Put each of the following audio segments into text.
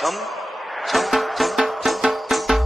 छम छम छम.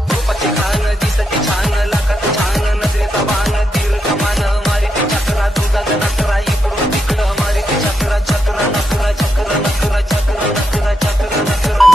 रूपाची खान दिसती छान लाखात छान नजरेचा बाण तीर कमान मारिती चक्रा दुधात नकरा इकडून तिकडं मारिती चक्रा चक्रा नकरा चक्रा नकरा चक्रा नकरा चक्रा नकरा.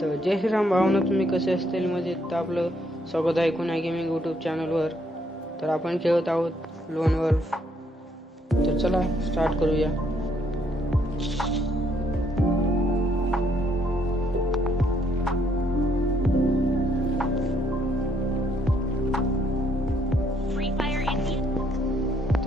तर जय श्रीराम भावना तुम्ही कसे असतील? म्हणजे तर आपलं स्वागत आहे कुणा गेमिंग यूट्यूब चॅनलवर तर आपण खेळत आहोत लोनवर तर चला स्टार्ट करूया.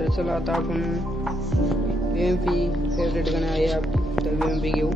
तर चला आता आपण एम पी फेवरेट गाणे आहे आपली तर एम पी घेऊ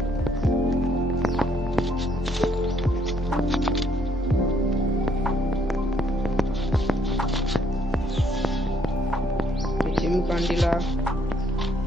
चिमकांडीला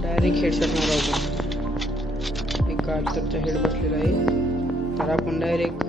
डायरेक्ट हेडशॉट मारू आपण एक गाडसरचा हेड बसलेला आहे. तर आपण डायरेक्ट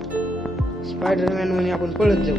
स्पायडरमॅन म्हणे आपण पळत जाऊ.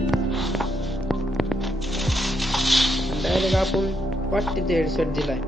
डायरेक्ट आपण वाटते ते हेडसेट दिलाय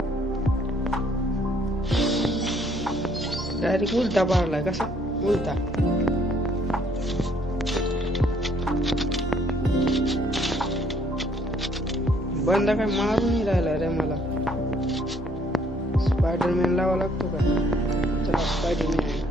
डायरेक्ट उलटा मारलाय कसा? उलटा। बंद काय मारून नाही राहिला रे मला। स्पायडरमॅन लावा लागतो का? चला स्पायडरमॅन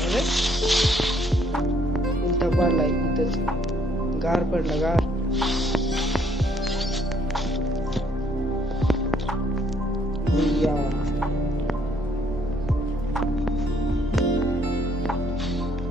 अरे? उलटा पाडलाय इथंच। गार पडला, गार।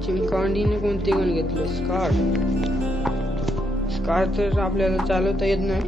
चिमकांडीने कोणते गण घेतलं? स्कार स्कार तर आपल्याला चालवता येत नाही.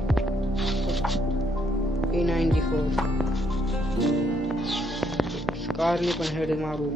ए नाईन्टी फोर स्कारने पण हेड मारू.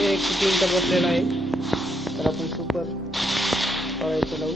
एक मिनिट बसलेला आहे. तर आपण सुपर पळायचं लावू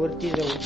वरती जाऊ.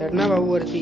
चढ ना भाऊ वरती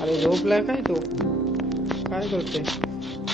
अरे झोपलाय काय तो? काय करतोय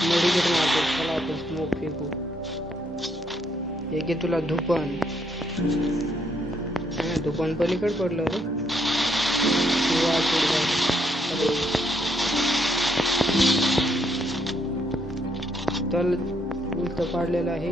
मेडिकेट मारतो चला आपण स्मोक फेकू हे घे तुला धुपन। हा, धुपन पलीकड पडलं रे. तल उलट पाडलेलं आहे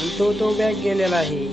आणि तो तो बॅग गेलेला आहे.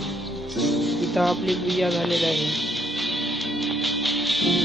इथं आपली पूजा झालेली आहे.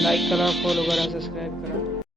लाईक करा फॉलो करा सबस्क्राईब करा.